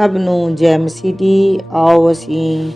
ਸਭ ਨੂੰ ਜੈ ਮਸੀਹ ਦੀ ਆਓ ਅਸੀਂ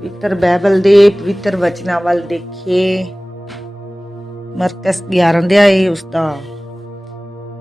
ਪਵਿੱਤਰ ਬਾਈਬਲ ਦੇ ਪਵਿੱਤਰ ਵਚਨਾਂ ਵੱਲ ਦੇਖੀਏ। ਮਰਕਸ 11 ਅਧਿਆਏ ਉਸ ਦਾ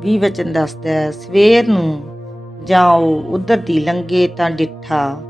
20 ਵਚਨ ਦੱਸਦਾ ਹੈ, ਸਵੇਰ ਨੂੰ ਜਾਓ, ਉਧਰ ਦੀ ਲੰਗੇ ਤਾਂ ਡਿੱਠਾ,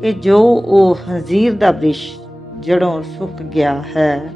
ਕਿ ਜੋ ਉਹ ਹਜ਼ੀਰ ਦਾ ਬ੍ਰਿਸ਼ ਜੜੋਂ ਸੁੱਕ ਗਿਆ ਹੈ।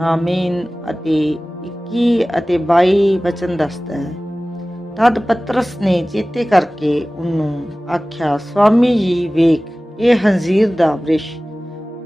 ਆਮੀਨ ਅਤੇ 21 ਅਤੇ 22 ਵਚਨ ਦੱਸਦਾ ਹੈ। ਤਦ ਪਤਰਸ ਨੇ ਚੇਤੇ ਕਰਕੇ ਉਹਨੂੰ ਆਖਿਆ ਸਵਾਮੀ ਜੀ ਵੇਖ ਇਹ ਹੰਜ਼ੀਰ ਦਾ ਵ੍ਰਿਸ਼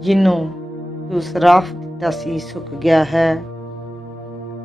ਜਿਹਨੂੰ ਤੂੰ ਸਰਾਫ ਦਿੱਤਾ ਸੀ ਸੁੱਕ ਗਿਆ ਹੈ।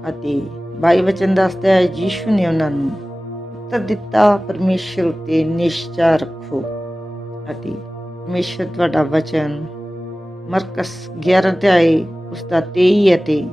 ਅਤੇ ਬਾਈ ਵਚਨ ਦੱਸਦਾ ਹੈ ਯੀਸ਼ੂ ਨੇ ਉਹਨਾਂ ਨੂੰ ਉੱਤਰ ਦਿੱਤਾ ਪਰਮੇਸ਼ਰ ਉਤੇ ਨਿਸ਼ਚਾ ਰੱਖੋ। ਅਤੇ ਪਰਮੇਸ਼ਰ ਤੁਹਾਡਾ ਵਚਨ ਮਰਕਸ 11 ਅਧਿਆਏ ਉਸ ਦਾ 23 ਅਤੇ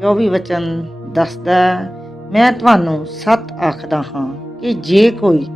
24 ਵਚਨ ਦੱਸਦਾ ਹੈ, ਮੈਂ ਤੁਹਾਨੂੰ ਸੱਤ ਆਖਦਾ ਹਾਂ ਕਿ ਜੇ ਕੋਈ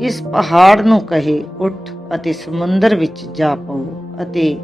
ਇਸ ਪਹਾੜ ਨੂੰ ਕਹੇ ਉੱਠ ਅਤੇ ਸਮੁੰਦਰ ਵਿੱਚ ਜਾ ਪਓ ਅਤੇ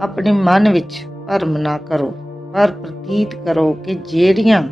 ਆਪਣੇ ਮਨ ਵਿੱਚ ਭਰਮ ਨਾ ਕਰੋ, ਪਰ ਪ੍ਰਤੀਤ ਕਰੋ ਕਿ ਜਿਹੜੀਆਂ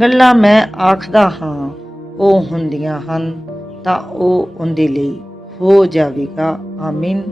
ਗੱਲਾਂ ਮੈਂ ਆਖਦਾ ਹਾਂ ਉਹ ਹੁੰਦੀਆਂ ਹਨ, ਤਾਂ ਉਹ ਉਹਦੇ ਲਈ ਹੋ ਜਾਵੇਗਾ। ਆਮੀਨ।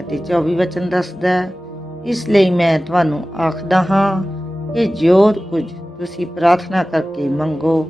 ਅਤੇ 24 ਵਚਨ ਦੱਸਦਾ ਇਸ ਲਈ ਮੈਂ ਤੁਹਾਨੂੰ ਆਖਦਾ ਹਾਂ ਕਿ ਜੋ ਕੁਝ ਤੁਸੀਂ ਪ੍ਰਾਰਥਨਾ ਕਰਕੇ ਮੰਗੋ,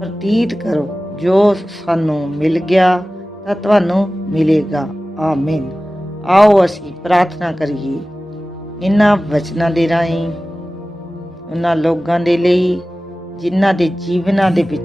ਪ੍ਰਤੀਤ ਕਰੋ, ਜੋ ਸਾਨੂੰ ਮਿਲ ਗਿਆ ਤਾਂ ਤੁਹਾਨੂੰ ਮਿਲੇਗਾ। ਆਮੀਨ। ਆਓ ਅਸੀਂ ਪ੍ਰਾਰਥਨਾ ਕਰੀਏ। ਇਹਨਾਂ ਵਚਨਾਂ ਦੇ ਰਾਹੀਂ ਉਹਨਾਂ ਲੋਕਾਂ ਦੇ ਲਈ, ਜਿਨ੍ਹਾਂ ਦੇ ਜੀਵਨਾਂ ਦੇ ਵਿੱਚ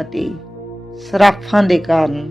ਅਤੇ ਸਰਾਫਾਂ ਦੇ ਕਾਰਨ,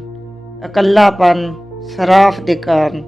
ਇਕੱਲਾਪਨ, ਸਰਾਫ ਦੇ ਕਾਰਨ,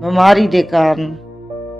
ਬਿਮਾਰੀ ਦੇ ਕਾਰਨ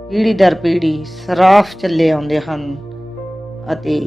ਪੀੜੀ ਦਰ ਪੀੜੀ ਸਰਾਫ ਚੱਲੇ ਆਉਂਦੇ ਹਨ। ਅਤੇ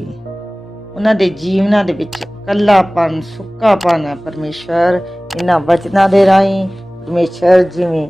ਉਹਨਾਂ ਦੇ ਜੀਵਨਾਂ ਦੇ ਵਿੱਚ ਇਕੱਲਾਪਨ, ਸੁੱਕਾਪਨ ਹੈ ਪਰਮੇਸ਼ਰ ਇਹਨਾਂ ਵਚਨਾਂ ਦੇ ਰਾਹੀਂ ਪਰਮੇਸ਼ਰ ਜਿਵੇਂ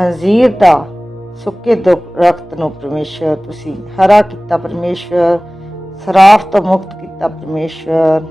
ਹਜ਼ੀਰ ਦਾ ਸੁੱਕੇ ਦੁੱਖ ਰਖਤ ਨੂੰ ਪਰਮੇਸ਼ਰ ਤੁਸੀਂ ਹਰਾ ਕੀਤਾ ਪਰਮੇਸ਼ਰ ਸਰਾਫ ਤੋਂ ਮੁਕਤ ਕੀਤਾ ਪਰਮੇਸ਼ਰ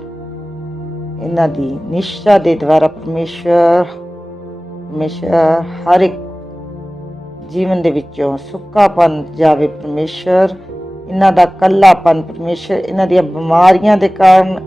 ਇਹਨਾਂ ਦੀ ਨਿਸ਼ਚਾ ਦੇ ਦੁਆਰਾ ਪਰਮੇਸ਼ਰ ਪਰਮੇਸ਼ਰ ਹਰ ਇੱਕ ਜੀਵਨ ਦੇ ਵਿੱਚੋਂ ਸੁੱਕਾਪਨ ਜਾਵੇ ਪਰਮੇਸ਼ਰ ਇਹਨਾਂ ਦਾ ਕੱਲਾਪਨ ਪਰਮੇਸ਼ਰ ਇਹਨਾਂ ਦੀਆਂ ਬਿਮਾਰੀਆਂ ਦੇ ਕਾਰਨ,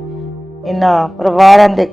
ਇਹਨਾਂ ਪਰਿਵਾਰਾਂ ਦੇ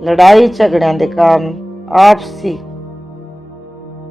ਲੜਾਈ ਝਗੜਿਆਂ ਦੇ ਕਾਰਨ ਆਪਸੀ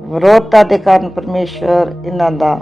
ਵਿਰੋਧਤਾ ਦੇ ਕਾਰਨ ਪਰਮੇਸ਼ਰ ਇਹਨਾਂ ਦਾ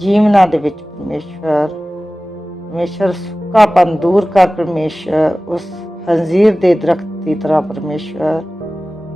ਜੀਵਨਾਂ ਦੇ ਵਿੱਚ ਪਰਮੇਸ਼ਰ ਪਰਮੇਸ਼ਰ ਸੁੱਕਾਪਨ ਦੂਰ ਕਰ ਪਰਮੇਸ਼ਰ, ਉਸ ਹੰਜ਼ੀਰ ਦੇ ਦਰਖਤ ਦੀ ਤਰ੍ਹਾਂ ਪਰਮੇਸ਼ਰ,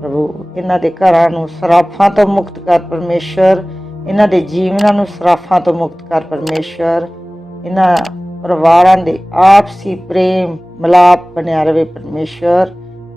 ਪ੍ਰਭੂ ਇਹਨਾਂ ਦੇ ਘਰਾਂ ਨੂੰ ਸਰਾਫਾਂ ਤੋਂ ਮੁਕਤ ਕਰ ਪਰਮੇਸ਼ਰ ਇਹਨਾਂ ਦੇ ਜੀਵਨਾਂ ਨੂੰ ਸਰਾਫਾਂ ਤੋਂ ਮੁਕਤ ਕਰ ਪਰਮੇਸ਼ਰ ਇਹਨਾਂ ਪਰਿਵਾਰਾਂ ਦੇ ਆਪਸੀ ਪ੍ਰੇਮ, ਮਿਲਾਪ ਬਣਿਆ ਰਵੇ ਪਰਮੇਸ਼ਰ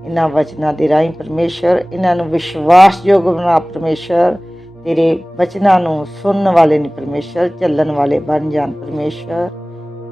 ਇਹਨਾਂ ਵਚਨਾਂ ਦੇ ਰਾਹੀਂ ਪਰਮੇਸ਼ਰ ਇਹਨਾਂ ਨੂੰ ਵਿਸ਼ਵਾਸਯੋਗ ਬਣਾ ਪਰਮੇਸ਼ਰ ਤੇਰੇ ਵਚਨਾਂ ਨੂੰ ਸੁਣਨ ਵਾਲੇ ਨਹੀਂ ਪਰਮੇਸ਼ਰ ਚੱਲਣ ਵਾਲੇ ਬਣ ਜਾਣ ਪਰਮੇਸ਼ਰ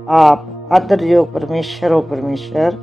ਆਪ ਆਦਰਯੋਗ ਪਰਮੇਸ਼ਰ ਹੋ ਪਰਮੇਸ਼ਰ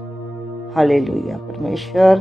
ਹਾਲੇਲੂਇਆ ਪਰਮੇਸ਼ਰ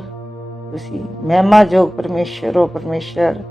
ਤੁਸੀਂ ਮਹਿਮਾ ਜੋਗ ਪਰਮੇਸ਼ਰ ਹੋ ਪਰਮੇਸ਼ਰ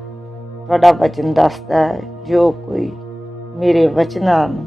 ਤੁਹਾਡਾ ਵਚਨ ਦੱਸਦਾ ਹੈ, ਜੋ ਕੋਈ ਮੇਰੇ ਵਚਨਾਂ ਨੂੰ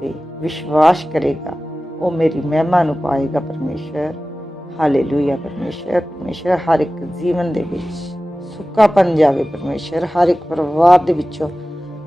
ਤੇ ਵਿਸ਼ਵਾਸ ਕਰੇਗਾ, ਉਹ ਮੇਰੀ ਮਹਿਮਾ ਨੂੰ ਪਾਏਗਾ ਪਰਮੇਸ਼ਰ ਹਾਲੇਲੂਇਆ ਪਰਮੇਸ਼ਰ ਪਰਮੇਸ਼ਰ ਹਰ ਇੱਕ ਜੀਵਨ ਦੇ ਵਿੱਚ ਸੁੱਕਾਪਨ ਜਾਵੇ ਪਰਮੇਸ਼ਰ ਹਰ ਇੱਕ ਪਰਿਵਾਰ ਦੇ ਵਿੱਚੋਂ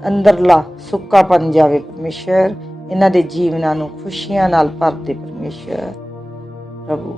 ਅੰਦਰਲਾ ਸੁੱਕਾਪਨ ਜਾਵੇ ਪਰਮੇਸ਼ਰ ਇਹਨਾਂ ਦੇ ਜੀਵਨਾਂ ਨੂੰ ਖੁਸ਼ੀਆਂ ਨਾਲ ਭਰ ਦੇ ਪਰਮੇਸ਼ਰ ਪ੍ਰਭੂ,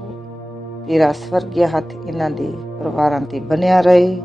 ਤੇਰਾ ਸਵਰਗੀ ਹੱਥ ਇਹਨਾਂ ਦੇ ਪਰਿਵਾਰਾਂ ਤੇ ਬਣਿਆ ਰਹੇ।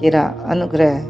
ਤੇਰਾ ਅਨੁਗ੍ਰਹਿ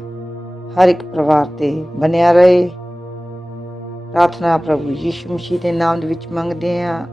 ਹਰ ਇੱਕ ਪਰਿਵਾਰ ਤੇ ਬਣਿਆ ਰਹੇ। ਪ੍ਰਾਰਥਨਾ ਪ੍ਰਭੂ ਯੀਸ਼ੂ ਮਸੀਹ ਦੇ ਨਾਮ ਦੇ ਵਿੱਚ ਮੰਗਦੇ ਹਾਂ।